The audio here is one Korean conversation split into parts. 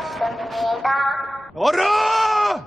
되었습니다. 얼어!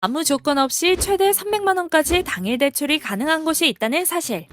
아무 조건 없이 최대 300만 원까지 당일 대출이 가능한 곳이 있다는 사실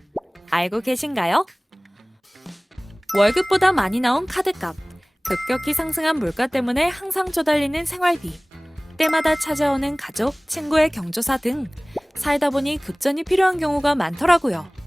알고 계신가요? 월급보다 많이 나온 카드값, 급격히 상승한 물가 때문에 항상 쪼달리는 생활비, 때마다 찾아오는 가족, 친구의 경조사 등 살다 보니 급전이 필요한 경우가 많더라고요.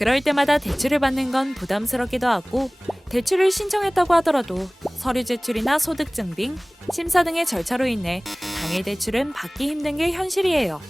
그럴 때마다 대출을 받는 건 부담스럽기도 하고 대출을 신청했다고 하더라도 서류 제출이나 소득 증빙, 심사 등의 절차로 인해 당일 대출은 받기 힘든 게 현실이에요.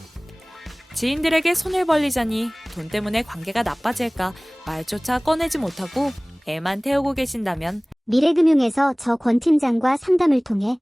지인들에게 손을 벌리자니 돈 때문에 관계가 나빠질까 말조차 꺼내지 못하고 애만 태우고 계신다면 미래금융에서 저 권 팀장과 상담을 통해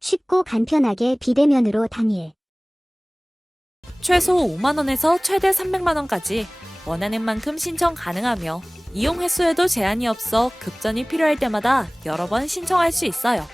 쉽고 간편하게 비대면으로 당일 최소 5만원에서 최대 300만원까지 원하는 만큼 신청 가능하며 이용 횟수에도 제한이 없어 급전이 필요할 때마다 여러 번 신청할 수 있어요.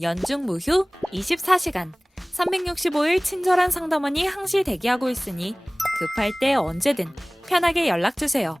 연중 무휴 24시간 365일 친절한 상담원이 항시 대기하고 있으니 급할 때 언제든 편하게 연락 주세요.